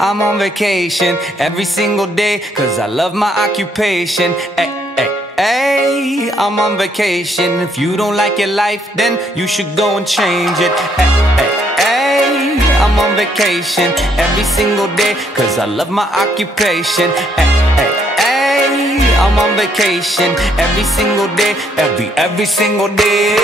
I'm on vacation every single day, cause I love my occupation. Ay, ay, ay, I'm on vacation. If you don't like your life, then you should go and change it. Ay, I'm on vacation every single day, cause I love my occupation. Ay, I'm on vacation every single day, every, every single day.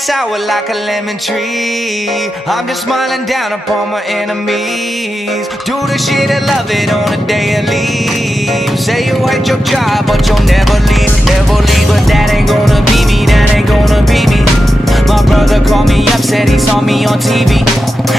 Sour like a lemon tree. I'm just smiling down upon my enemies. Do the shit and love it on a daily. Say you hate your job, but you'll never leave, never leave. But that ain't gonna be me, that ain't gonna be me. My brother called me up, said he saw me on TV.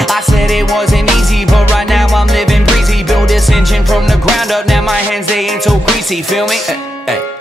I said it wasn't easy, but right now I'm living breezy. Build this engine from the ground up, now my hands they ain't so greasy. Feel me? Hey, hey,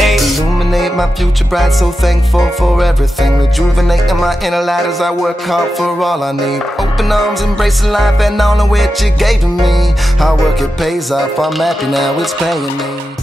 Ay. Illuminate my future bright, so thankful for everything. Rejuvenating my inner light as I work hard for all I need. Open arms, embracing life and all of which you gave to me. Hard work, it pays off. I'm happy now, it's paying me.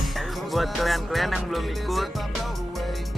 buat kalian-kalian yang belum ikut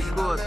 ikut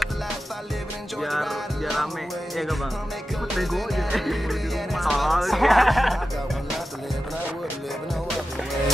biar biar rame ya gak bang ikut bego aja di rumah soalnya Hey, hey, hey,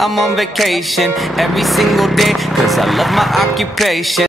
I'm on vacation every single day, cause I love my occupation.